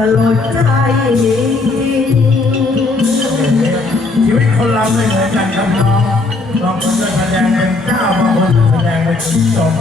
สลดใจชีวิตคนเราไม่เหมือนกันครับน้องบางคนจะแสดงเป็นเจ้าบางคนจะแสดงเป็นผู้ชม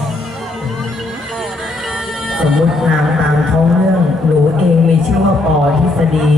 สมมตินามตามท้องเรื่องหนูเองมีชื่อว่าปอทฤษฎี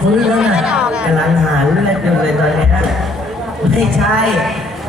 ฟื้นแล้วไงกำลังหาเลือดอยู่เลยตอนนี้ไม่ใช่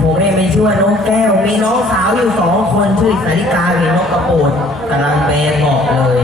ผมเองมีชื่อว่าน้องแก้ว มีน้องสาวอยู่สองคนชื่อสาริกากับน้องกระโปดกำลังแบนบอกเลย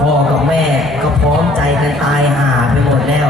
พ่อกับแม่ก็พร้อมใจกันตายห่าไปหมดแล้ว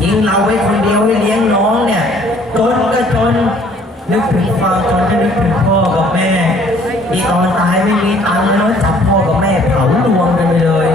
ทิ้งเราไว้คนเดียวให้เลี้ยงน้องเนี่ยจนก็จนนึกถึงความจนก็นึกถึงพ่อกับแม่มีตอนตายไม่มีตังค์แล้วจับพ่อกับแม่เผารวมกันไปเลย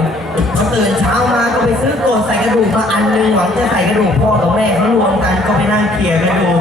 พอตื่นเช้ามาก็ไปซื้อกรธใส่กระดูกมาอันหนึงหวังจะใส่กระดูกพ่อกับแม่เขารวมกันก็ไปนั่งเขียกระดู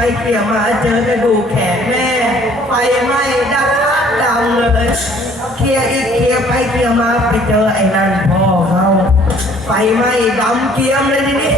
ไปเขี่ยมาเจอกระดูกแขนแม่ไฟไหม้ดำดำเลย เคลียร์อีกเคลียร์ไปเคลียร์มาไปเจอไอ้นั่นพ่อเขาไฟไหม้ดำเกรียมเลยทีนี้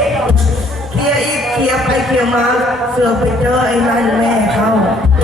เคลียร์อีกเคลียร์ไปเคลียร์มาเสือไปเจอไอ้นั่นแม่เขา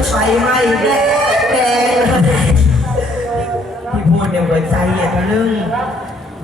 ไฟไหม้แดงแดงเลยที่พูดเนี่ยหัวใจอย่าทะลึ่ง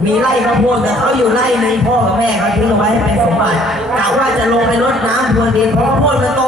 มีไร่ข้าวโพดแต่เขาอยู่ไร่หนึ่งพ่อกับแม่เขาทิ้งเอาไว้ให้เป็นสมบัติกะว่าจะลงไปรดน้ำพรวนดินเพราะข้าวโพดมันโต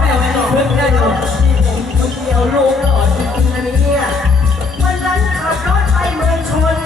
แม่ไม่ต้องพึ่งได้หรอกที่ผมคนเดียวลูกหล่อจริงๆนะเนี่ยวันนั้นขับรถไปเมืองชน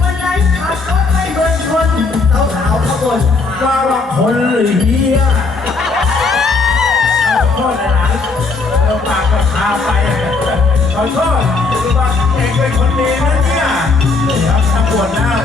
วันนั้นขับรถไปเมืองชนสาวสาวขบวนว่าว่าคนหรือเฮียขอโทษหลานเราปากก็พาไปขอโทษว่าเองเป็นคนดีนะเนี่ยเดี๋ยวตำรวจแล้ว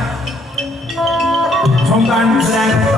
ชมการแสดง